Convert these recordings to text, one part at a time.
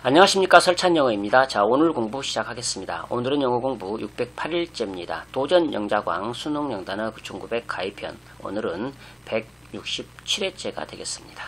안녕하십니까 설찬영어입니다. 자 오늘 공부 시작하겠습니다. 오늘은 영어 공부 608일째입니다. 도전 영자광 수능 영단어 9900 가입편 오늘은 167회째가 되겠습니다.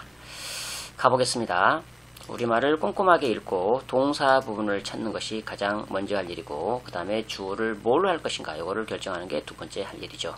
가보겠습니다. 우리말을 꼼꼼하게 읽고 동사 부분을 찾는 것이 가장 먼저 할 일이고 그 다음에 주어를 뭘로 할 것인가 이거를 결정하는 게 두 번째 할 일이죠.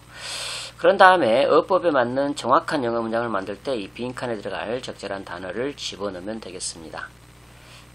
그런 다음에 어법에 맞는 정확한 영어 문장을 만들 때 이 빈칸에 들어갈 적절한 단어를 집어넣으면 되겠습니다.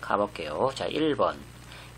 가볼게요. 자, 1번.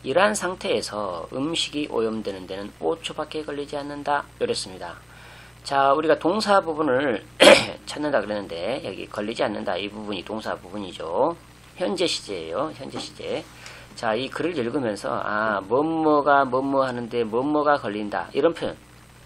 이러한 상태에서 음식이 오염되는 데는 5초밖에 걸리지 않는다. 이랬습니다. 자, 우리가 동사 부분을 찾는다 그랬는데 여기 걸리지 않는다. 이 부분이 동사 부분이죠. 현재 시제예요. 현재 시제. 자, 이 글을 읽으면서 아, 뭐뭐가 뭐뭐 하는데 뭐뭐가 걸린다. 이런 표현.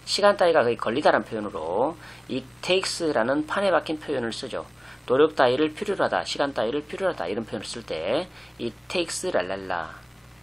시간 따위가 거의 걸리다라는 표현으로 it takes라는 판에 박힌 표현을 쓰죠. 노력 따위를 필요로 하다, 시간 따위를 필요로 하다 이런 표현을 쓸때 it takes 랄랄라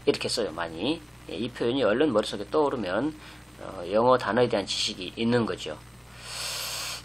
이렇게 써요 많이 예, 이 표현이 얼른 머릿속에 떠오르면 어, 영어 단어에 대한 지식이 있는 거죠.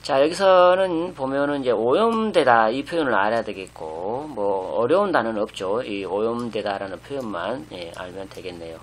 자 여기서는 보면은 이제 오염되다 이 표현을 알아야 되겠고 뭐 어려운 단어는 없죠. 이 오염되다라는 표현만 예, 알면 되겠네요.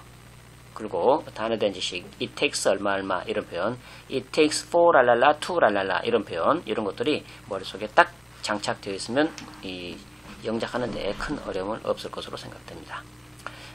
그리고 단어에 대한 지식 it takes 얼마 얼마 이런 표현 it takes for 랄랄라 to 랄랄라 이런 표현 이런 것들이 머릿속에 딱 장착되어 있으면 이 영작하는데 큰 어려움은 없을 것으로 생각됩니다.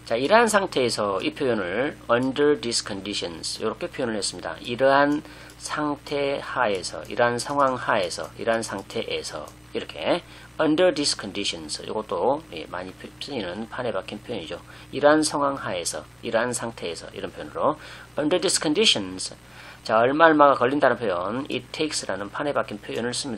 자, 이러한 상태에서 이 표현을 under these conditions 이렇게 표현을 했습니다. 이러한 상태 하에서, 이러한 상황 하에서, 이러한 상태에서 이렇게 under these conditions 이것도 예, 많이 쓰이는 판에 박힌 표현이죠. 이러한 상황 하에서, 이러한 상태에서 이런 표현으로 under these conditions 자, 얼마 얼마가 걸린다는 표현, it takes라는 판에 박힌 표현을 쓰면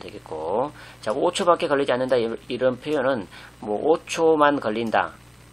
되겠고, 자, 5초밖에 걸리지 않는다 이런 표현은 뭐 5초만 걸린다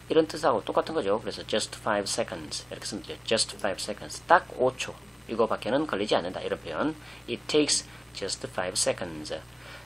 이런 뜻하고 똑같은 거죠. 그래서 just 5 seconds 이렇게 쓰면 돼요. just 5 seconds 딱 5초 이거밖에는 걸리지 않는다 이런 표현. it takes just 5 seconds.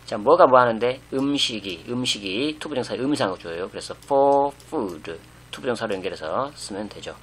자, 뭐가 뭐 하는데 음식이 음식이 to부정사 의미상 주어요. 그래서 for food to부정사로 연결해서 쓰면 되죠.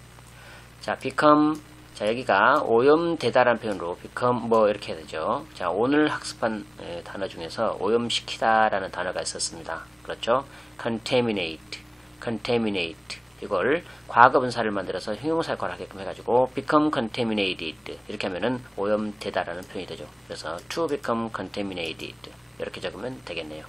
자, become 자 여기가 오염되다라는 표현으로 become 뭐 이렇게 해야 되죠. 자 오늘 학습한 에, 단어 중에서 오염시키다라는 단어가 있었습니다. 그렇죠? contaminate, contaminate 이걸 과거분사를 만들어서 형용사 역할을 하게끔 해가지고 become contaminated 이렇게 하면은 오염되다라는 표현이 되죠. 그래서 to become contaminated 이렇게 적으면 되겠네요.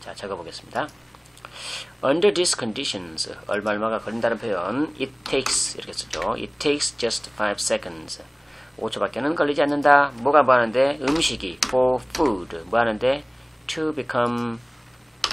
자 적어보겠습니다. Under these conditions, 얼마 얼마가 걸린다는 표현, it takes 이렇게 쓰죠. It takes just 5 seconds. 5초밖에는 걸리지 않는다. 뭐가 뭐 하는데? 음식이 for food. 뭐 하는데? to become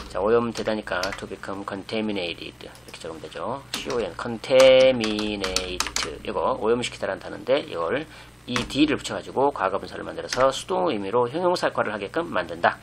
자, 오염 되다니까 to become contaminated 이렇게 적으면 되죠. con contaminate 이거 오염시키다라는 단어인데 이걸 ed를 붙여가지고 과거분사를 만들어서 수동 의미로 형용사 역할을 하게끔 만든다.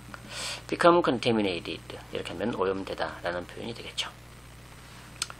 become contaminated 이렇게 하면 오염되다 라는 표현이 되겠죠.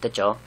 됐죠?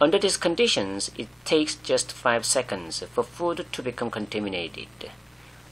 Under these conditions, it takes just 5 seconds for food to become contaminated.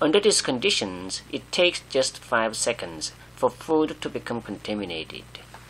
Under these conditions, it takes just 5 seconds for food to become contaminated.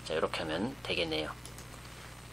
자, 이렇게 하면 되겠네요.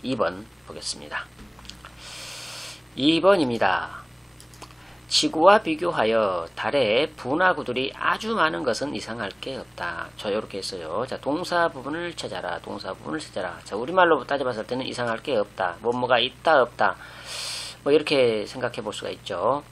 2번 보겠습니다. 2번입니다. 지구와 비교하여 달에 분화 구들이 아주 많은 것은 이상할 게 없다. 저 이렇게 했어요. 자 동사 부분을 찾아라. 동사 부분을 찾아라. 자 우리말로 따져봤을 때는 이상할 게 없다. 뭐뭐가 있다 없다. 뭐 이렇게 생각해 볼 수가 있죠.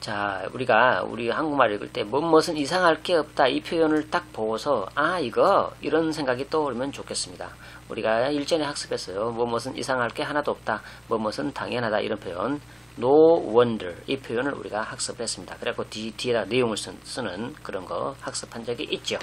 자 우리가 우리 한국말 읽을 때 뭐뭇은 이상할 게 없다 이 표현을 딱 보고서 아 이거 이런 생각이 떠오르면 좋겠습니다. 우리가 일전에 학습했어요. 뭐뭇은 이상할 게 하나도 없다. 뭐뭇은 당연하다 이런 표현 no wonder 이 표현을 우리가 학습을 했습니다. 그래갖고 뒤, 뒤에다 내용을 쓰 는 그런 거 학습한 적이 있죠.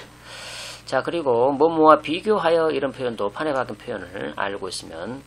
자 그리고 뭐뭐와 비교하여 이런 표현도 판에 박은 표현을 알고 있으면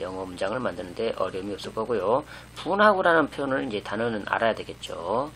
영어 문장을 만드는데 어려움이 없을 거고요. 분하고라는 표현을 이제 단어는 알아야 되겠죠.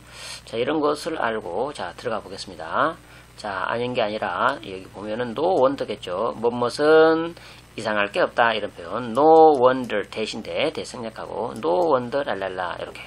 자 이런 것을 알고 자 들어가 보겠습니다. 자 아닌 게 아니라 여기 보면은 no wonder겠죠. 뭐뭇은 이상할 게 없다 이런 표현. No wonder 대신데 대생략하고 no wonder 랄랄라 이렇게.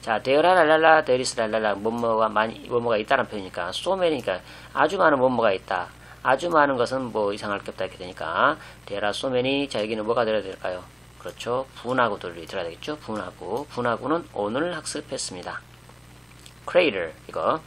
자 are 랄랄라 is 랄랄라 뭐뭐가 많이 뭐뭐가 있다는 표현이니까 so many니까 아주 많은 뭐뭐가 있다. 아주 많은 것은 뭐 이상할 게 없다 이렇게 되니까 are so many 자 여기는 뭐가 들어야 될까요? 그렇죠. 분하구들이 들어야 되겠죠? 분하구 분하구는 오늘 학습했습니다. crater 이거.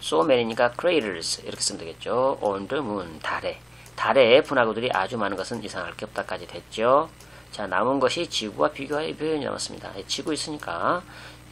so many니까 craters 이렇게 쓰면 되겠죠. on the moon 달에 달에 분화구들이 아주 많은 것은 이상할 게 없다까지 됐죠. 자, 남은 것이 지구와 비교하여 표현이 남았습니다. 예, 지구 있으니까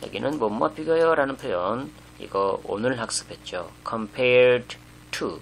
여기는 뭐뭐 비교해요 라는 표현 이거 오늘 학습했죠. compared to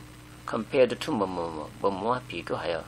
compared to 뭐뭐뭐 뭐뭐와 비교하여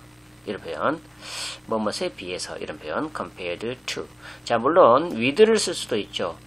이런 표현 뭐뭐에 비해서 이런 표현 compared to 자 물론 with를 쓸 수도 있죠.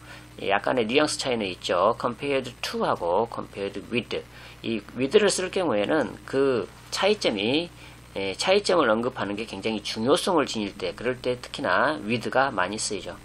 예, 약간의 뉘앙스 차이는 있죠. compared to 하고 compared with 이 with를 쓸 경우에는 그 차이점이 예, 차이점을 언급하는 게 굉장히 중요성을 지닐 때 그럴 때 특히나 with가 많이 쓰이죠.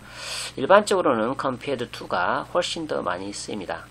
일반적으로는 compared to가 훨씬 더 많이 쓰입니다.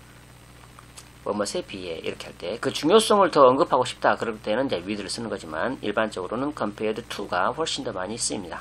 뭐뭐에 비해 이렇게 할 때 그 중요성을 더 언급하고 싶다 그럴 때는 이제 with를 쓰는 거지만 일반적으로는 compared to가 훨씬 더 많이 쓰입니다.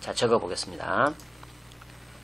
자 적어 보겠습니다.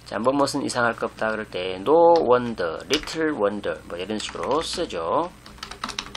자, 뭐뭇은 이상할 것 없다 그럴 때 no wonder, little wonder 뭐 이런 식으로 쓰죠.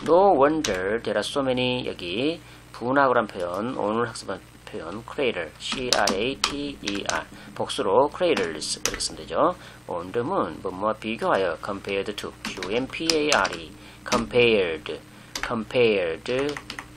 No wonder there are so many 여기 분화구란 표현 오늘 학습한 표현 crater, c-r-a-t-e-r 복수로 craters 이렇게 쓰면 되죠. on the moon 뭐뭐와 비교하여 compared to q-m-p-a-r-e compared compared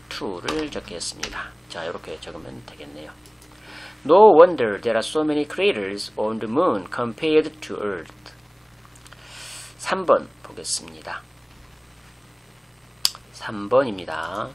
to를 적겠습니다. 자 이렇게 적으면 되겠네요. No wonder there are so many craters on the moon compared to Earth. 3번 보겠습니다. 3번입니다.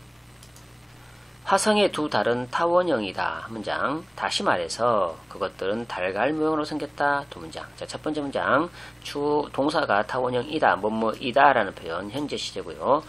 화성의 두 달은 타원형이다. 한 문장. 다시 말해서 그것들은 달갈 모형으로 생겼다. 두 문장. 자, 첫 번째 문장. 주 동사가 타원형이다. 뭐뭐이다 라는 표현 현재 시제고요.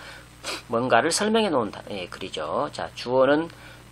뭔가를 설명해 놓은 다, 예, 글이죠. 자, 주어는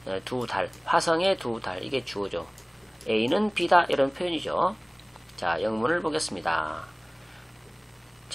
어, 두 달, 화성의 두 달, 이게 주어죠. A는 B다, 이런 표현이죠. 자, 영문을 보겠습니다.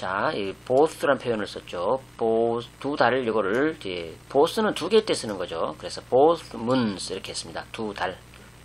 자, 이 both란 표현을 썼죠. both, 두 달, 이거를, 이제, both는 두 개일 때 쓰는 거죠. 그래서 both moons, 이렇게 했습니다. 두 달.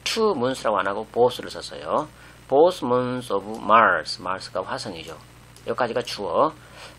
two moons라고 안 하고 both를 썼어요. both moons of Mars, Mars가 화성이죠. 여기까지가 주어.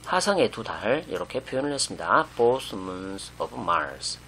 화성의 두 달, 이렇게 표현을 했습니다. both moons of Mars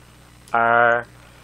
are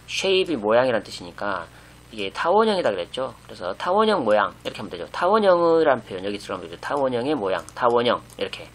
shape이 모양이란 뜻이니까 이게 타원형이다 그랬죠. 그래서 타원형 모양 이렇게 하면 되죠. 타원형이란 표현 여기 들어가면 되죠. 타원형의 모양, 타원형 이렇게.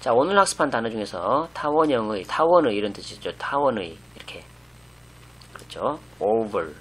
자 오늘 학습한 단어 중에서 타원형의, 타원의 이런 뜻이죠. 타원의 이렇게 그렇죠. oval,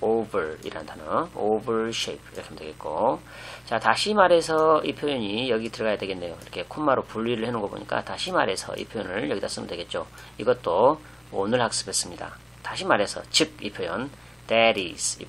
oval이란 단어, oval shape 이렇게 하면 되겠고. 자 다시 말해서 이 표현이 여기 들어가야 되겠네요. 이렇게 콤마로 분리를 해놓은 거 보니까 다시 말해서 이 표현을 여기다 쓰면 되겠죠. 이것도 오늘 학습했습니다. 다시 말해서 즉 이 표현 is 이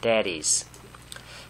that is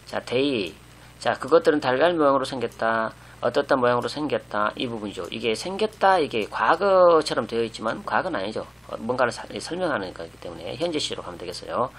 자 they 자 그것들은 달걀 모양으로 생겼다. 어떻다 모양으로 생겼다 이 부분이죠. 이게 생겼다 이게 과거처럼 되어 있지만 과거는 아니죠. 어, 뭔가를 사, 설명하는 거기 때문에 현재 시로 가면 되겠어요.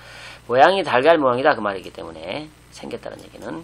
모양이 달걀 모양이다 그 말이기 때문에 생겼다는 얘기는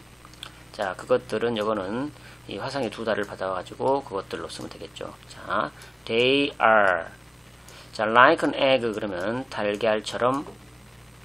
자 그것들은 요거는 이 화상의 두 달을 받아가지고 그것들로 쓰면 되겠죠. 자 they are 자, like an egg 그러면 달걀처럼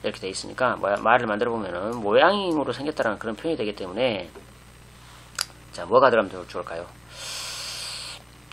이렇게 돼 있으니까 뭐, 말을 만들어 보면은 모양으로 생겼다는 그런 표현이 되기 때문에 자, 뭐가 들어가면 좋을까요?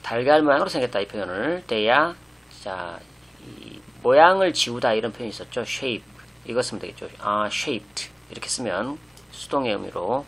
달걀 모양으로 생겼다 이 표현을 떼야 자, 이 모양을 지우다 이런 표현이 있었죠. shape 이거 쓰면 되겠죠. 아, shaped 이렇게 쓰면 수동의 의미로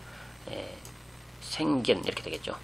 예, 생긴 이렇게 되겠죠.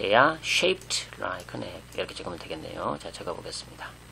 Are shaped like egg 이렇게 적으면 되겠네요. 자, 적어보겠습니다.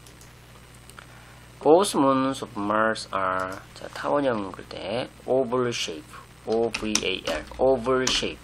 Both moons of Mars are 자, 타원형 그때 oval shape, O-V-A-L, oval shape.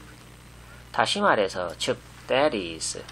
다시 말해서 즉 that is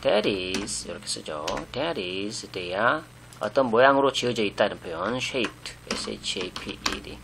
that is 이렇게 쓰죠. that is they are 어떤 모양으로 지어져 있다는 표현 shaped, S-H-A-P-E-D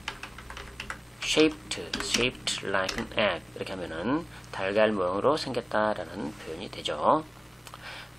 shaped, shaped like an egg 이렇게 하면은 달걀 모양으로 생겼다라는 표현이 되죠.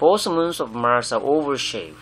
Both moons of Mars are oval shaped.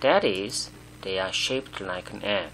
That is, they are shaped like an egg.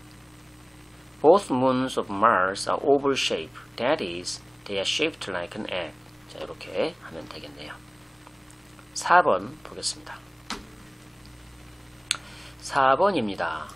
Both moons of Mars are oval shaped. That is, they are shaped like an egg. 자, 이렇게 하면 되겠네요. 4번 보겠습니다. 4번입니다.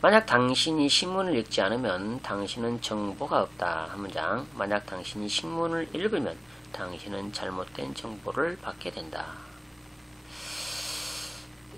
만약 당신이 신문을 읽지 않으면 당신은 정보가 없다. 한 문장. 만약 당신이 신문을 읽으면 당신은 잘못된 정보를 받게 된다.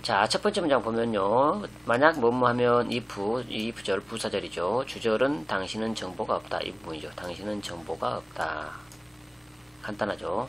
자, 첫 번째 문장 보면요. 만약 뭐뭐 하면 if, 이 부절 부사절이죠. 주절은 당신은 정보가 없다. 이 부분이죠. 당신은 정보가 없다. 간단하죠.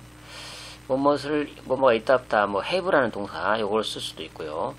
뭐뭐를 뭐뭐가 있다 없다 뭐 have라는 동사 요걸 쓸 수도 있고요.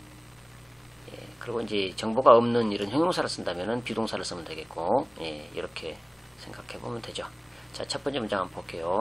그리고 이제 정보가 없는 이런 형용사를 쓴다면은 비동사를 쓰면 되겠고, 예, 이렇게 생각해 보면 되죠. 자, 첫 번째 문장 한번 볼게요.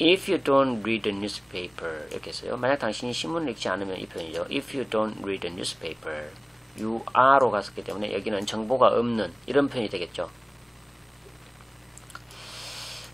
If you don't read the newspaper 이렇게 했어요. 만약 당신이 신문을 읽지 않으면 이 표현이죠. If you don't read the newspaper, you are로 갔었기 때문에 여기는 정보가 없는 이런 표현이 되겠죠.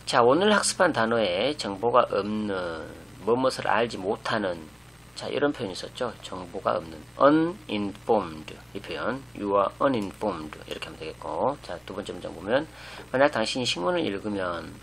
자, 오늘 학습한 단어에 정보가 없는, 무엇을 알지 못하는, 자, 이런 표현이 있었죠. 정보가 없는, uninformed, 이 표현, you are uninformed, 이렇게 하면 되겠고, 자, 두 번째 문장 보면, 만약 당신이 신문을 읽으면,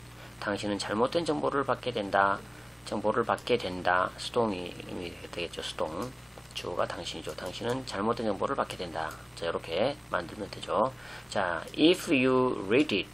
당신은 잘못된 정보를 받게 된다, 정보를 받게 된다, 수동이 되겠죠, 수동. 주어가 당신이죠. 당신은 잘못된 정보를 받게 된다. 자, 이렇게 만들면 되죠. 자, if you read it,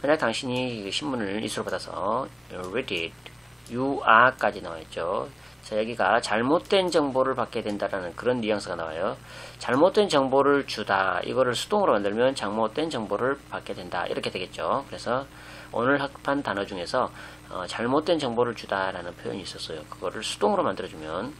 만약 당신이 신문을 이수로 받아서 read it, you are까지 나와있죠. 자, 여기가 잘못된 정보를 받게 된다라는 그런 뉘앙스가 나와요. 잘못된 정보를 주다. 이거를 수동으로 만들면 잘못된 정보를 받게 된다. 이렇게 되겠죠. 그래서 오늘 학판 단어 중에서 어, 잘못된 정보를 주다라는 표현이 있었어요. 그거를 수동으로 만들어주면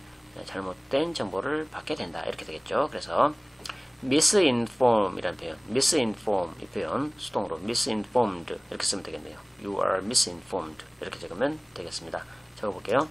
잘못된 정보를 받게 된다. 이렇게 되겠죠. 그래서 misinform 이라는 표현, misinform 이 표현 수동으로 misinformed 이렇게 쓰면 되겠네요. You are misinformed 이렇게 적으면 되겠습니다. 적어볼게요.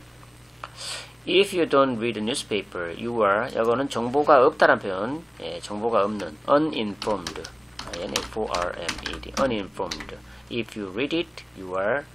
If you don't read the newspaper, you are 이거는 정보가 없다는 표현, 예, 정보가 없는 uninformed, N-F-O-R-M-E-D, uninformed. If you read it, you are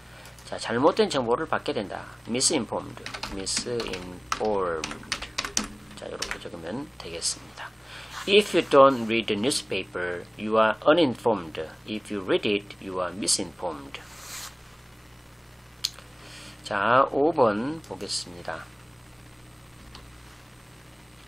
자, 잘못된 정보를 받게 된다. misinformed, misinformed. 자, 이렇게 적으면 되겠습니다. If you don't read the newspaper, you are uninformed. If you read it, you are misinformed. 자, 5번 보겠습니다.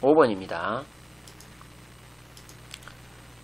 5번입니다.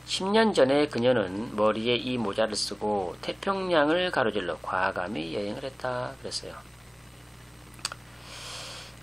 10년 전에 그녀는 머리에 이 모자를 쓰고 태평양을 가로질러 과감히 여행을 했다 그랬어요.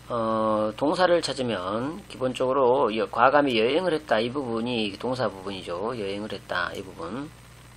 어, 동사를 찾으면 기본적으로 과감히 여행을 했다 이 부분이 동사 부분이죠. 여행을 했다 이 부분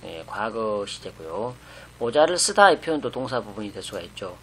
예, 과거 시제고요. 모자를 쓰다 이 표현도 동사 부분이 될 수가 있죠.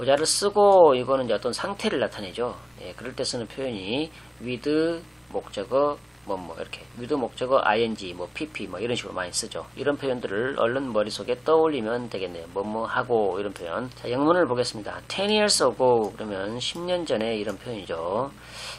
모자를 쓰고 이거는 어떤 상태를 나타내죠. 예, 그럴 때 쓰는 표현이 with 목적어 뭐, 뭐, 이렇게. 위도 목적어 ing, 뭐, pp, 뭐, 이런 식으로 많이 쓰죠. 이런 표현들을 얼른 머릿속에 떠올리면 되겠네요. 뭐, 뭐, 하고, 이런 표현. 자, 영문을 보겠습니다. 10 years ago, 그러면 10년 전에 이런 표현이죠.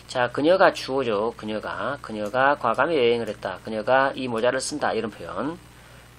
자, 그녀가 주어죠. 그녀가. 그녀가 과감히 여행을 했다. 그녀가 이 모자를 쓴다. 이런 표현.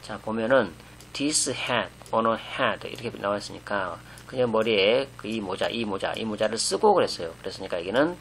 자, 보면은, this hat, on a hat, 이렇게 나와 있으니까, 그녀 머리에 그 이 모자, 이 모자, 이 모자를 쓰고 그랬어요. 그랬으니까 여기는,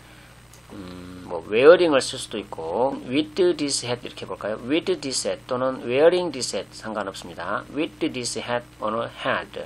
음, 뭐 wearing을 쓸 수도 있고 with this hat 이렇게 볼까요? with this hat 또는 wearing this hat 상관없습니다. with this hat a head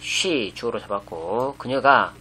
she 주어로 잡았고 그녀가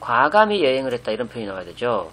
과감히 여행을 했다 이런 표현이 나와야 되죠.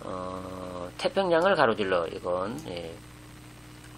어, 태평양을 가로질러 이건 예,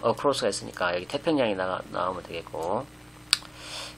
across가 있으니까 여기 태평양이 나, 나오면 되겠고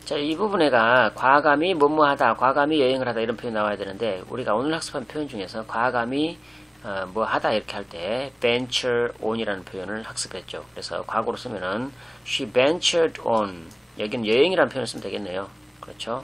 자, 이 부분에가 과감히 뭐뭐하다, 과감히 여행을 하다 이런 표현이 나와야 되는데 우리가 오늘 학습한 표현 중에서 과감히 어, 뭐 하다 이렇게 할 때 venture on이라는 표현을 학습했죠. 그래서 과거로 쓰면은 she ventured on 여기는 여행이라는 표현을 쓰면 되겠네요. 그렇죠?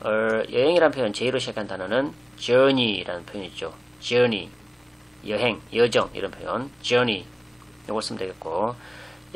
어, 여행이라는 표현 제의로 시작한 단어는 journey라는 표현이 있죠. journey 여행, 여정 이런 표현 journey 이걸 쓰면 되겠고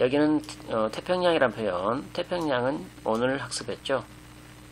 여기는 어, 태평양이라는 표현. 태평양은 오늘 학습했죠.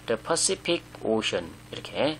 the Pacific Ocean. 이렇게.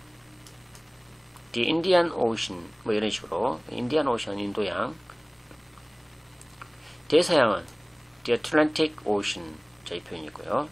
The Indian Ocean. 뭐 이런 식으로. 인디안 오션 인도양. 대서양은 The Atlantic Ocean. 저희 표현이고요.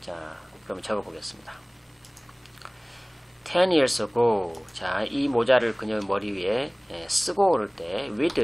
자, 그럼 적어 보겠습니다. 10 years ago. 자, 이 모자를 그녀 머리 위에 예, 쓰고 오를 때 with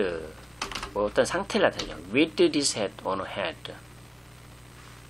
뭐 어떤 상태를 나타내죠. with this hat on her head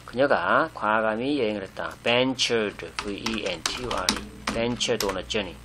그녀가 과감히 여행을 했다. ventured V-E-N-T-U-R-E ventured on a journey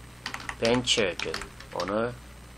ventured on a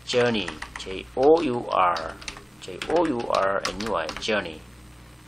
journey J-O-U-R J-O-U-R-N-U-I journey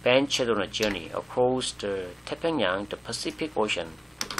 ventured on a journey across the 태평양 the Pacific Ocean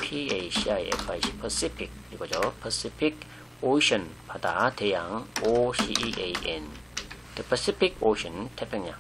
P-A-C-I-F-I-C Pacific 이거죠 Pacific Ocean 바다 대양 O-C-E-A-N the Pacific Ocean 태평양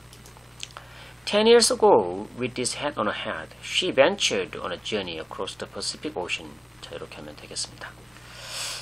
Ten years ago, with this hat on her head, she ventured on a journey across the Pacific Ocean. 자, 이렇게 하면 되겠습니다.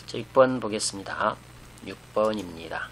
자, 6번 보겠습니다. 6번입니다.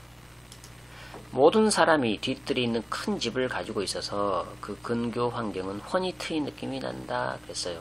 모든 사람이 뒤뜰이 있는 큰 집을 가지고 있어서 그 근교 환경은 훤히 트인 느낌이 난다 그랬어요.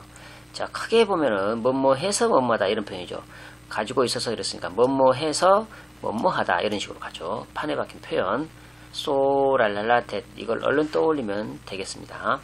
자 크게 보면은 뭐뭐 해서 뭐뭐하다 이런 표현이죠. 가지고 있어서 그랬으니까 뭐뭐 해서 뭐뭐하다 이런 식으로 가죠. 판에 박힌 표현 소랄랄라 대 이걸 얼른 떠올리면 되겠습니다.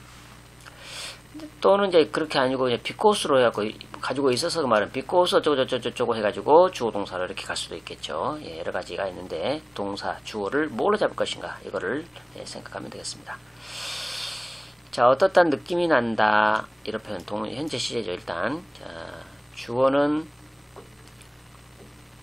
또는 이제 그렇게 아니고 이제 비코스로 해갖고 가지고 있어서 그 말은 비코스 어쩌고 저쩌고 저쩌고 해가지고 주어 동사로 이렇게 갈 수도 있겠죠. 예, 여러 가지가 있는데 동사 주어를 뭘로 잡을 것인가 이거를 예, 생각하면 되겠습니다. 자 어떻단 느낌이 난다 이런 표현 동 현재 시제죠 일단 자, 주어는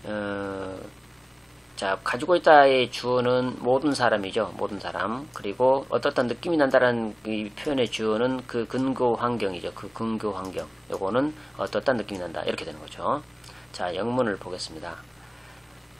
어, 자, 가지고 있다의 주어는 모든 사람이죠. 모든 사람. 그리고 어떻다 느낌이 난다라는 이 표현의 주어는 그 근거 환경이죠. 그 근거 환경. 요거는 어떻다 느낌이 난다. 이렇게 되는 거죠. 자, 영문을 보겠습니다.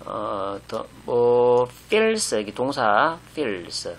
어, 더, 뭐, feels, 여기 동사, feels.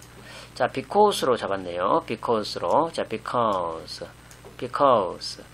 자, because로 잡았네요. because로. 자, because. because.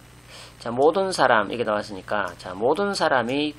자, 모든 사람, 이게 나왔으니까, 자, 모든 사람이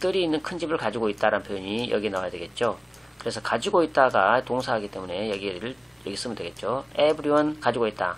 뒤, 뜰이 있는 큰 집을 가지고 있다는 표현이 여기 나와야 되겠죠. 그래서 가지고 있다가 동사하기 때문에 여기를 여기 쓰면 되겠죠. everyone 가지고 있다.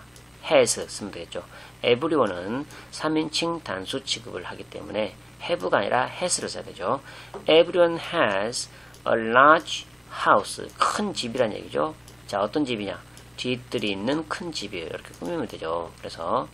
has 쓰면 되겠죠. everyone은 3인칭 단수 취급을 하기 때문에 have가 아니라 has를 써야 되죠. everyone has a large house. 큰 집이란 얘기죠. 자, 어떤 집이냐? 뒤뜰이 있는 큰 집이에요. 이렇게 꾸미면 되죠. 그래서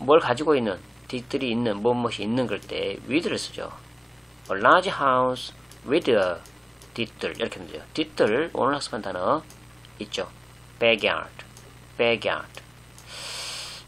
뭘 가지고 있는 뒤뜰이 있는 무엇이 있는 걸때 with를 쓰죠. A large house with a 뒤뜰 이렇게 하면 돼요. 뒤뜰 오늘 학습한 단어 있죠. backyard, backyard.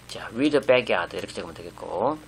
자, with a backyard 이렇게 적으면 되겠고.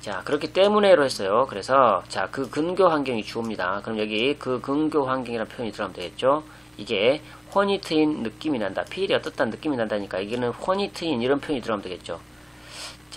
자, 그렇기 때문에로 했어요. 그래서 자, 그 근교 환경이 주어입니다. 그럼 여기 그 근교 환경이라는 표현이 들어가면 되겠죠. 이게 훤히 트인 느낌이 난다. 필이 어떻다는 느낌이 난다니까 이게는 훤히 트인 이런 표현이 들어가면 되겠죠.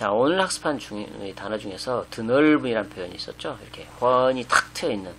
자, 오늘 학습한 중, 단어 중에서 드넓은이라는 표현이 있었죠. 이렇게 훤히 탁 트여 있는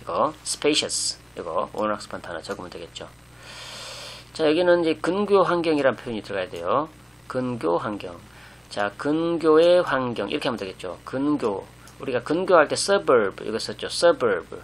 이거 spacious 이거 오늘 학습한 단어 적으면 되겠죠. 자, 여기는 이제 근교 환경이라는 표현이 들어가야 돼요. 근교 환경. 자, 근교의 환경 이렇게 하면 되겠죠. 근교. 우리가 근교할 때 suburb 이거 썼죠. suburb.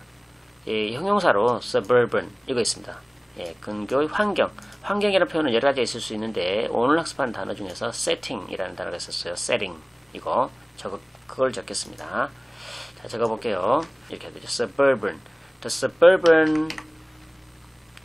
예, 형용사로 suburban 이거 있습니다. 예, 근교의 환경. 환경이라는 표현은 여러 가지 있을 수 있는데 오늘 학습한 단어 중에서 setting이라는 단어가 있었어요. setting. 이거 적어 그걸 적겠습니다. 자, 적어 볼게요. 이렇게 해야 되죠. suburban. the suburban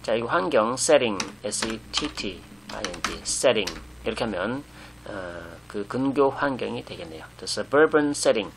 자, 이거 환경 setting S E T T I N G setting 이렇게 하면 어, 그 근교 환경이 되겠네요. the suburban setting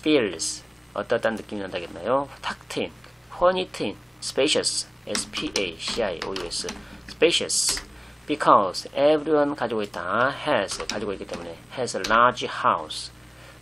feels 어떠한 느낌이 난다겠나요? 탁 트인, 훤히 트인, spacious S-P-A-C-I-O-U-S spacious because everyone 가지고 있다 has 가지고 있기 때문에 has a large house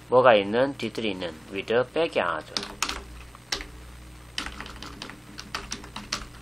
뭐가 있는 뒤뜰이 있는 with a backyard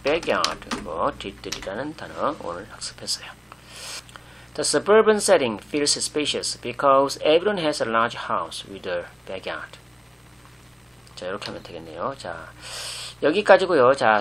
backyard 뭐 뒤뜰이라는 단어 오늘 학습했어요 The suburban setting feels spacious because everyone has a large house with a backyard 자 이렇게 하면 되겠네요 자 여기까지고요. 자,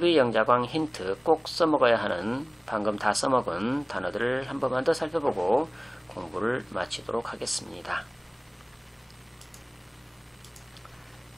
be 영자광 힌트 꼭 써먹어야 하는 방금 다 써먹은 단어들을 한 번만 더 살펴보고 공부를 마치도록 하겠습니다.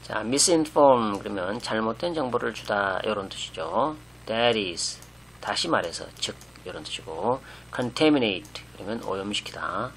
자, misinform 그러면 잘못된 정보를 주다 이런 뜻이죠. that is 다시 말해서 즉 이런 뜻이고 contaminate 그러면 오염시키다.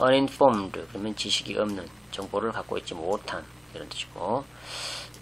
uninformed 그러면 지식이 없는 정보를 갖고 있지 못한 이런 뜻이고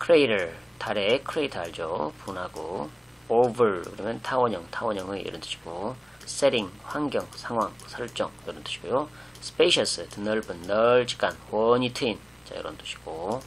crater 달의 크레이터 알죠? 분화구 oval 그러면 타원형, 타원형의 이런 뜻이고 setting, 환경, 상황, 설정 이런 뜻이고요. spacious, 드넓은, 널찍한, 훤히 트인 자 이런 뜻이고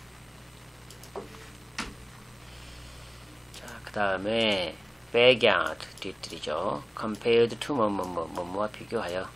자, 그 다음에 backyard 뒤뜰이죠. compared to 뭐뭐뭐 뭐뭐와 비교하여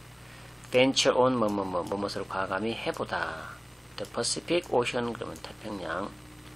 venture on 뭐뭐뭐 뭐뭐를 과감히 해보다 the Pacific Ocean 그러면 태평양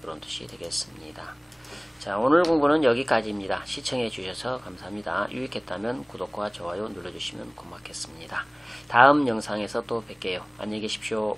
그런 뜻이 되겠습니다. 자 오늘 공부는 여기까지입니다. 시청해 주셔서 감사합니다. 유익했다면 구독과 좋아요 눌러주시면 고맙겠습니다. 다음 영상에서 또 뵐게요. 안녕히 계십시오.